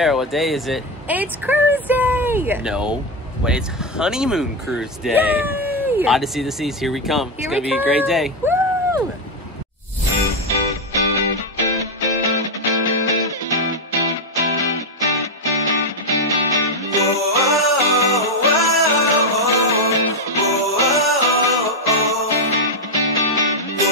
What day is it? It's cruise day! No, wait, it's honeymoon cruise day. Yay! Odyssey of the Seas, here we come. Here it's gonna we be a great day. Woo!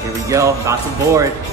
Here we go, about to board.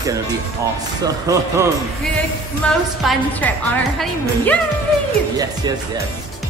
It's gonna be awesome. The most fun trip on our honeymoon. Yay! yes, yes, yes.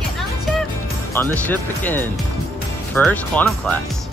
Getting on the ship. On the ship again. First quantum class.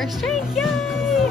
First drink, yay!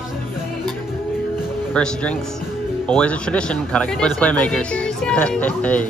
First drinks. Always a tradition. Gotta play the playmakers. playmakers, Hey.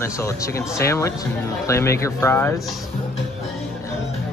Nice little chicken sandwich and playmaker fries.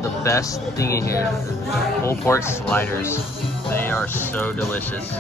The best thing in here, pulled pork sliders. They are so delicious.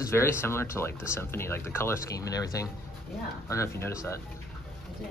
This is very similar to like the symphony, like the color scheme and everything. Yeah, I don't know if you noticed that. I did.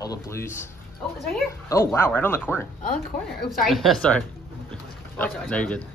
All the blues. Oh, it's right here. Oh wow, right on the corner. On the corner. Oh, sorry. Sorry. Watch Oh, it, watch no, it. you're good.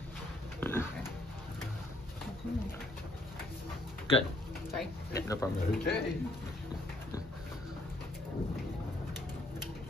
Good. sorry. No problem. Okay.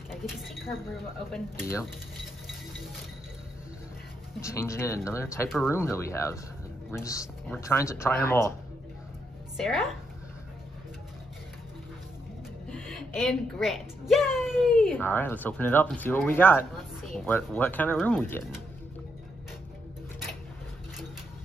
Gotta get the seat card room open. There you go. Changing in another type of room that we have. We're just we're trying to try them all. Sarah? And Grant. Yay! All right, let's open it up and see what we got. Let's see. What what kind of room we getting?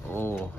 Oh.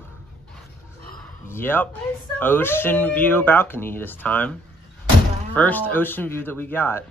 Yep. So Ocean pretty. view balcony this time. Wow. First ocean view that we got.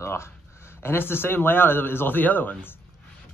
Ugh. And it's the same layout as, as all the other ones.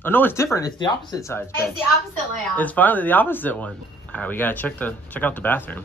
Oh no, it's different. It's the opposite bed. It's the opposite layout. It's finally the opposite one. All right, we gotta check the check out the bathroom.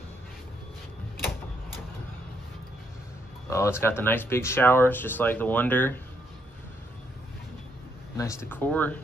Oh, it's got the nice big showers, just like the Wonder. Nice decor.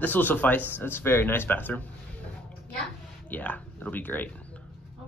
This will suffice. It's a very nice bathroom. yeah? Yeah, it'll be great. Oh.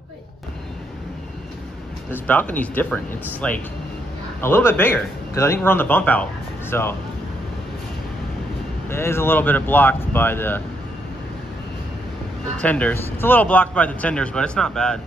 This balcony's different. It's like a little bit bigger because I think we're on the bump out. So it is a little bit blocked by the, the tenders. It's a little blocked by the tenders, but it's not bad.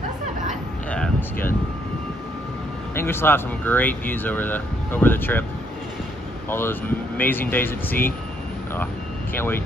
That's not bad. Yeah, it looks good. I think we still have some great views over the over the trip. All those amazing days at sea. Oh, can't wait.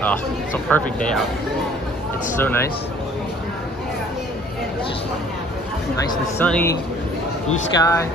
Oh, it's a perfect day out. It's so nice. It's just nice and sunny, blue sky.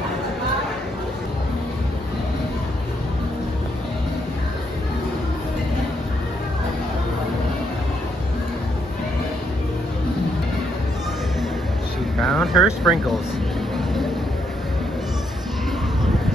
She found her sprinkles.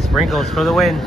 Sprinkles for the win.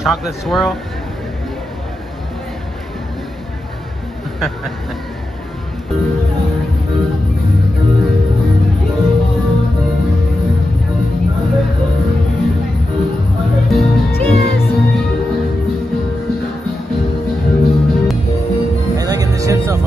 Chocolate swirl.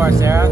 far, Sarah?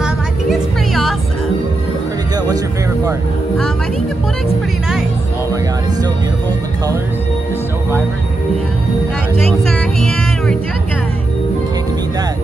Um, I think it's pretty awesome. Pretty good. What's your favorite part? Um, I think the deck's pretty nice. Oh my god, it's so beautiful. The colors are so vibrant. Yeah. Got drinks in our hand. We're doing good. Can't beat that.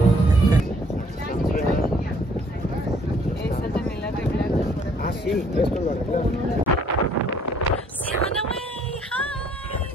See you on the way. Hi.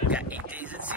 We got eight days at sea.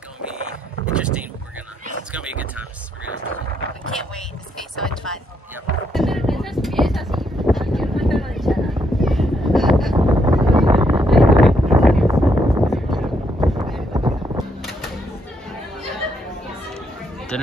Gonna be interesting. We're gonna. It's gonna be a good time. We're gonna. I can't wait. This is so much fun. Yep.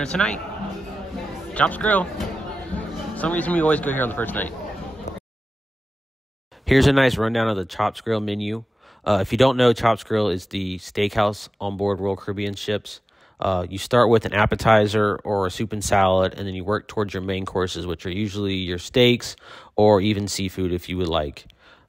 Tonight. Chops Grill. Some reason we always go here on the first night. Here's a nice rundown of the Chops Grill menu. Uh, if you don't know, Chops Grill is the steakhouse on board Royal Caribbean ships. Uh, you start with an appetizer or a soup and salad, and then you work towards your main courses, which are usually your steaks or even seafood if you would like.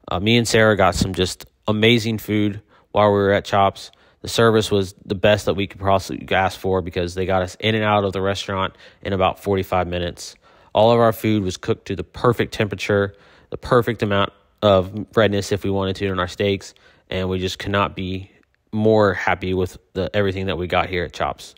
Uh, me and Sarah got some just amazing food while we were at Chops. The service was the best that we could possibly ask for because they got us in and out of the restaurant in about 45 minutes. All of our food was cooked to the perfect temperature, the perfect amount of redness if we wanted to in our steaks, and we just could not be more happy with the everything that we got here at Chops.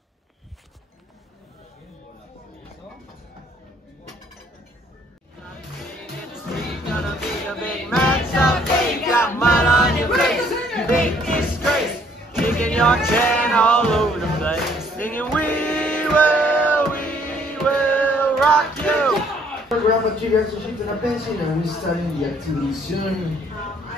Kicking your chain all over the place, singing, We will, we will rock you. Program with Trivia Sheets and a Pencil, and we're starting the activity soon.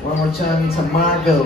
One more time, it's a Marvel.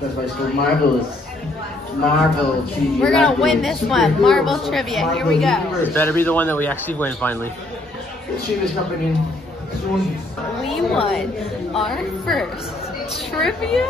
That's why it's called Marvelous. Marvel Trivia. We're gonna Activity. win this Superheroes, one. Marvel Trivia. Here we go. universe. Better be the one that we actually win finally. This trivia is happening soon. We won our first trivia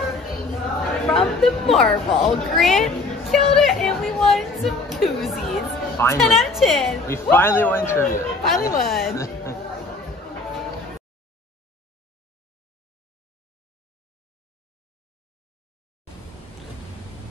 from the Marvel. Grant killed it and we won some koozies. Finally. 10 out of 10. We finally Woo! won trivia. Finally won.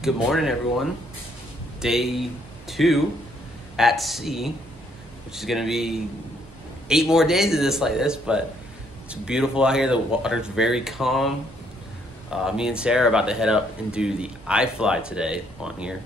Good morning, everyone. Day two at sea, which is going to be eight more days of this like this, but it's beautiful out here. The water's very calm. Uh, me and Sarah are about to head up and do the iFly today on here.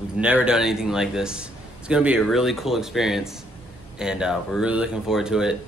We've never done anything like this. It's going to be a really cool experience, and uh, we're really looking forward to it.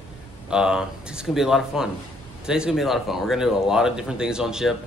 Uh, it's going to be a lot of fun. Today's going to be a lot of fun. We're going to do a lot of different things on ship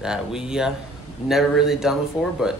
that we uh, never really done before, but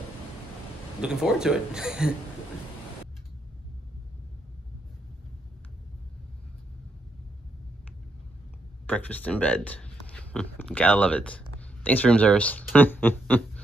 looking forward to it. Breakfast in bed. Gotta love it. Thanks, room service.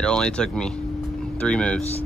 It only took me three moves.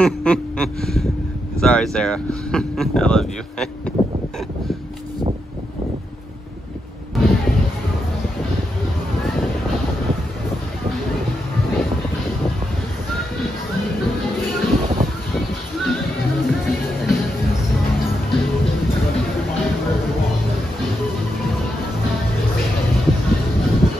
Sorry, Sarah. I love you.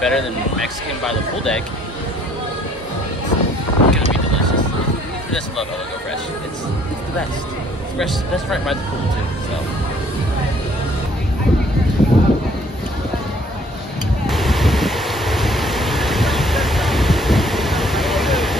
better than Mexican by the pool deck. It's gonna be delicious. I just love El Loco Fresh. It's, it's the best. It's fresh, best right by the pool too. So.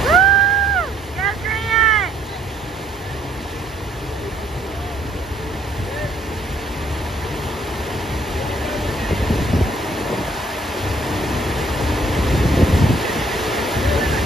Woo! Go Grant!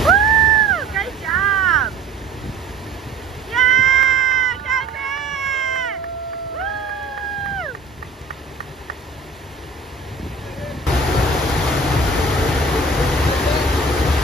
Woo! Great job! Yeah! Go Grant! Woo!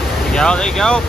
There you go, there you go.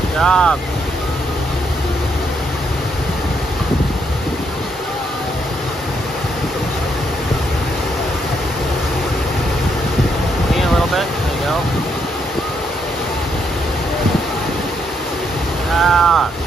Good job. Lean a little bit. There you go. Ah.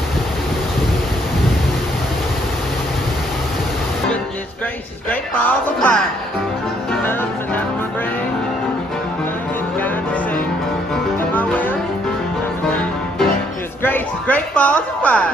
Dinner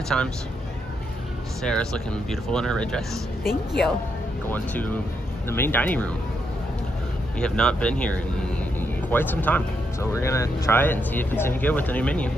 times. Sarah's looking beautiful in her red dress. Thank you. Going to the main dining room. We have not been here in quite some time, so we're gonna try it and see if it's any good with the new menu.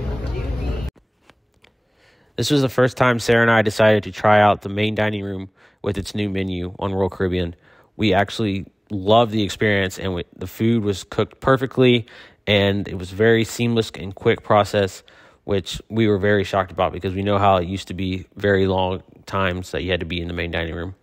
This was the first time Sarah and I decided to try out the main dining room with its new menu on Royal Caribbean. We actually loved the experience, and we, the food was cooked perfectly, and it was very seamless and quick process, which we were very shocked about because we know how it used to be very long times that you had to be in the main dining room.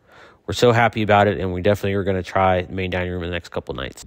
We're so happy about it, and we definitely are going to try the main dining room in the next couple nights.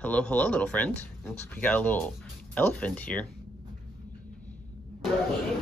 Hello, hello, little friend. Looks like we got a little elephant here. Yeah.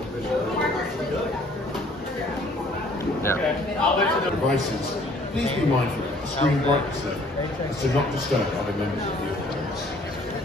devices, please be mindful of the screen brightness level so not disturb other members of the audience.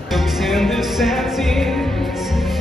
Silks and the satins,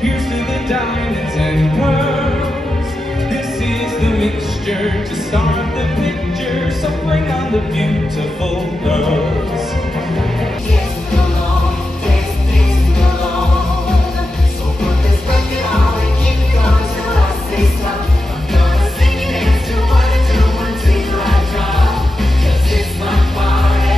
here's to the diamonds and pearls. This is the mixture to start the picture, so bring on the beautiful girls.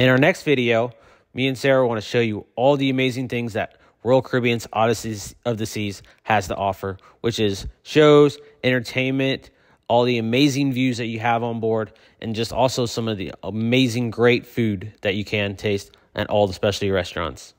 In our next video, me and Sarah want to show you all the amazing things that Royal Caribbean's Odysseys of the Seas has to offer, which is shows, entertainment, all the amazing views that you have on board, and just also some of the amazing, great food that you can taste at all the specialty restaurants.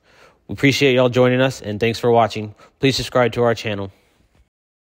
We appreciate y'all joining us, and thanks for watching. Please subscribe to our channel.